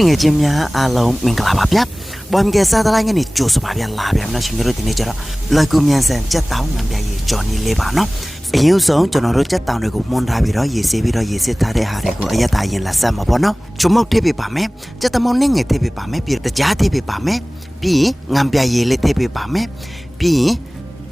စ်ငယ်ချင်းများအားလုံးမင်္ဂလာပါဗျ။ဘွမ်ကဲစားတလိုက်ငနေကြိုးစပါဗျလာဗျမနော်ရှင်တို့ဒီနေ့ကျတော့လိုက်ကူမြန်ဆန်ကြက်တောင်းငံပြရေးဂျော်နီလေးပါနော်။အရင်ဆုံးကျွန်တော်တို့ကြက်တောင်းတွေကိုမှုန်းထားပြီးတော့ရေဆေးပြီးတော့ရေစစ်ထားတဲ့ဟာတွေကိုအရက်သားရင်လက်ဆက်မှာပေါ့နော်။ချုံမုတ်ထည့်ပေးပါမယ်။ကြက်တမောင်းနဲ့ငယ်ထည့်ပေးပါမယ်ပြီးတော့တကြားထည့်ပေးပါမယ်။ပြီးရင်ငံပြရေးလေးထည့်ပေးပါမယ်။ပြီးရင်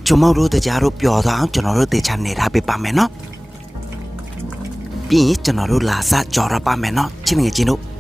ချုံမုတ်တို့တကြားတို့ပျော်သွားအောင်ကျွန်တော်တို့တေချာနေထားပေးပါမယ်နော်။ပြီးရင်ကျွန်တော်တို့လာစကြော်ရပါမယ်နော်။ချင်းငယ်ချင်းတို့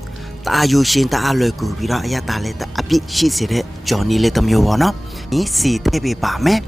တအားယူရှင်တအားလွယ်ကူပြီးတော့အရတာလည်းအပြစ်ရှိစေတဲ့ဂျော်နီလေးတစ်မျိုးပေါ့နော်ဒီစီထည့်ပေးပါမယ်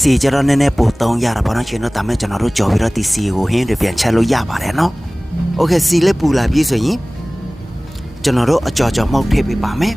စီကျတော့နည်းနည်းပိုသုံးရတာပေါ့နော်ရှင်တို့ဒါမဲ့ကျွန်တော်တို့ကြော်ပြီးတော့ဒီစီကိုဟင်းတွေပြန်ချက်လို့ရပါတယ်နော်โอเคစီလေးပူလာပြီဆိုရင်ကျွန်တော်တို့အကြော်ကြော်မှုတ်ထည့်ပေးပါမယ်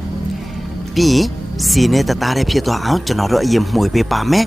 ပြီးရင်စီနဲ့တသားတဲ့ဖြစ်သွားအောင်ကျွန်တော်တို့အရင်မှွေပေးပါမယ်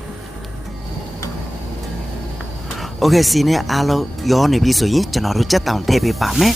โอเคစီနဲ့အားလုံးရောနေပြီဆိုရင်ကျွန်တော်တို့ကြက်တောင်ထည့်ပေးပါမယ်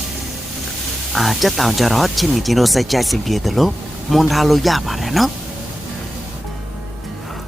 အာကြက်တောင်ကြတော့ချင်းကြီးချင်းတို့စိတ်ကြိုက်စင်ပြေတယ်လို့မွန်ထားလို့ရပါတယ်နော်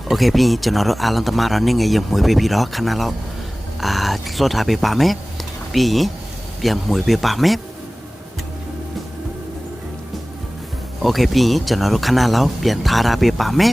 โอเคပြီးရင်ကျွန်တော်တို့အားလုံးသမားတော့နေငယ်ရမှွေပေးပြီးတော့ခဏလောက်အာလွှတ်ထားပေးပါမယ်ပြီးရင်ပြန်မှွေပေးပါမယ်โอเคပြီးရင်ကျွန်တော်တို့ခဏလောက်ပြန်ထားထားပေးပါမယ်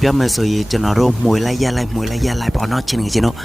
ပြောမယ်ဆိုရင်ကျွန်တော်တို့မှွေလိုက်ရက်လိုက်မှွေလိုက်ရက်လိုက်ပေါ့နော်ချင်းကြီးချင်းတို့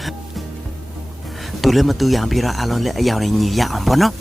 တူလည်းမတူရအောင်ပြီးတော့အားလုံးလည်းအယောင်နဲ့ညီရအောင်ပေါ့နော်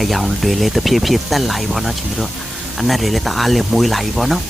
အယောင်တွေလည်းတစ်ဖြည်းဖြည်းတက်လာပြီပေါ့နော်ချင်းတို့အနက်တွေလည်းတအားလည်းမွေးလာပြီပေါ့နော်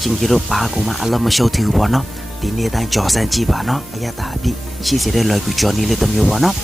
ချင်းတို့ပါကူမအလုံးမရှုပ်သေးဘူးပေါ့နော်ဒီနေ့တိုင်းကြော်စမ်းကြည့်ပါနော်အရတာအပြည့်ရှိစေတဲ့လွယ်ကူဂျော်နီလေးတစ်မျိုးပေါ့နော်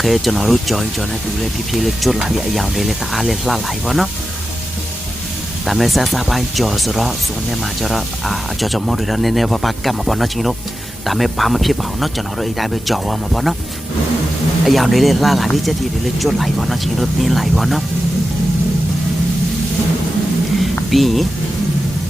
ခဲကျွန်တော်တို့ကြော်ရင်ကြော်နေတူလည်းဖြည်းဖြည်းလေးကျွတ်လာပြီးအယောင်တွေလည်းတအားလည်းလှလာပြီပေါ့နော်ဒါမဲ့ဆက်စားပိုင်းကြော်ဆိုတော့စုံထဲမှာကျတော့အာအကြော်ကြော်မောတွေတော့နည်းနည်းပါးပါးကတ်မှာပေါ့နော်ချင်းတို့ ဒါမဲ့ဘာမဖြစ်ပါဘူးเนาะကျွန်တော်တို့အဲ့တိုင်းပဲကြော်သွားမှာပေါ့เนาะအယောင်လေးလေးလှလာပြီးချက်တီလေးလေးကျွတ်လိုက်ပါเนาะချင်းတို့တင်းလိုက်ပါเนาะပြီးရင်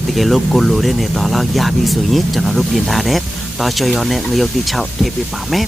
တကယ်လို့ကိုလိုတဲ့နေတော်လောက်ရပြီဆိုရင်ကျွန်တော်တို့ပြင်ထားတဲ့တော်ချော်ရော်နဲ့ငရုတ်တိ6ထည့်ပေးပါမယ်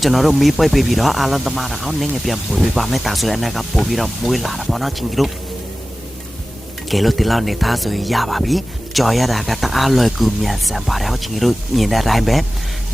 ကျွန်တော်တို့မီးပိတ်ပေးပြီးတော့အာလန်သမားတော်အောင်နင်းငယ်ပြန်မွေးပေးပါမယ်ဒါဆိုရင်အနက်ကပို့ပြီးတော့မွေးလာတာပေါ့နော်ချင်းတို့ ကဲလို့ဒီလောက်နေသားဆိုရင်ရပါပြီကြော်ရတာကတအားလွယ်ကူမြန်ဆန်ပါတယ်ဟောချင်းတို့ညင်တဲ့အတိုင်းပဲ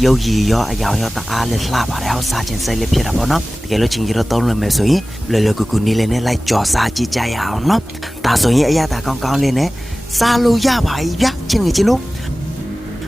ရုပ်ရည်ရောအယောင်ရောတအားလည်းလှပါတယ်ဟောစားခြင်းစိတ်လည်းဖြစ်တာပေါ့နော်တကယ်လို့ချင်းတို့သုံးလို့မယ်ဆိုရင်လွယ်လွယ်ကူကူနေလည်းနဲ့လိုက်ကြော်စားကြည့်ကြရအောင်နော်ဒါဆိုရင်အရသာကောင်းကောင်းလေးနဲ့စားလို့ရပါပြီဗျချင်းငယ်ချင်းတို့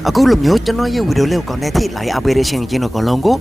အခုလိုမျိုးကျွန်တော်ရဲ့ဗီဒီယိုလေးကိုကောင်းတဲ့ထိလာရအပေးရရှင်ချင်းတို့ကလုံးကို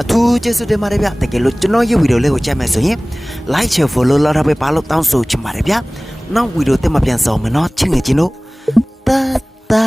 အထူးကျေးဇူးတင်ပါတယ်ဗျတကယ်လို့ကျွန်တော်ရဲ့ဗီဒီယိုလေးကိုကြည့်မယ်ဆိုရင် like share follow လာတော့ပဲပါလို့တောင်းဆိုချင်ပါတယ်ဗျ နောက်ဗီဒီယိုတက်မှပြန်ဆောင်မယ်နော်ချင်းငယ်ချင်းတို့တာတာ